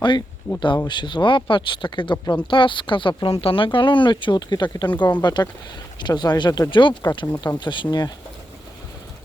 Oj, udało się złapać takiego plątaska zaplątanego, ale on leciutki, taki ten gołąbeczek. Jeszcze zajrzę do dzióbka, czy mu tam coś nie,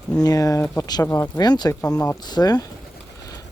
nie potrzeba więcej pomocy.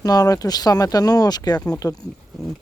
No ale już same te nóżki, jak mu tu mm,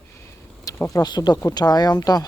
po prostu dokuczają, to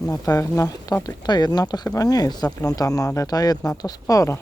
na pewno. Ta, ta jedna to chyba nie jest zaplątana, ale ta jedna to sporo.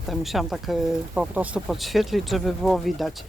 Tutaj musiałam tak y, po prostu podświetlić, żeby było widać.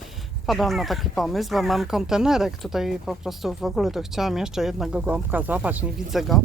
Padłam na taki pomysł, bo mam kontenerek. Tutaj po prostu w ogóle to chciałam jeszcze jednego gołąbka złapać, nie widzę go.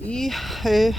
I y,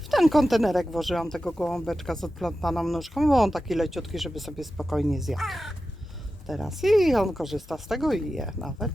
w ten kontenerek włożyłam tego gołąbeczka z odplątaną nóżką, bo on taki leciutki, żeby sobie spokojnie zjadł. Teraz i on korzysta z tego i je nawet.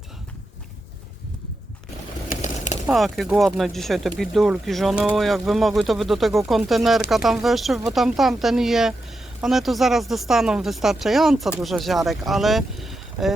Takie głodne dzisiaj te bidulki, że one jakby mogły, to by do tego kontenerka tam weszły, bo tam tamten je. One tu zaraz dostaną wystarczająco dużo ziarek, ale y,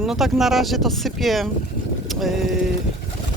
no tak na razie to sypię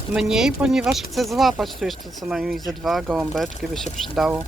y, mniej, ponieważ chcę złapać tu jeszcze co najmniej ze dwa gołąbeczki, by się przydało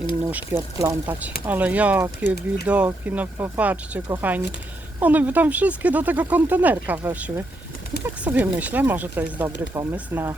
im nóżki odplątać. Ale jakie bidoki, no popatrzcie kochani. One by tam wszystkie do tego kontenerka weszły. I tak sobie myślę, może to jest dobry pomysł na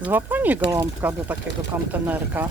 złapanie gołąbka do takiego kontenerka.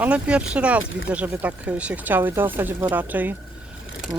Ale pierwszy raz widzę, żeby tak się chciały dostać, bo raczej,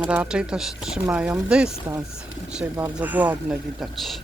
raczej to się trzymają dystans. Dzisiaj bardzo głodne widać.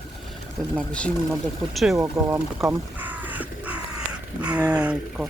Jednak zimno dokuczyło gołąbkom. Jejku.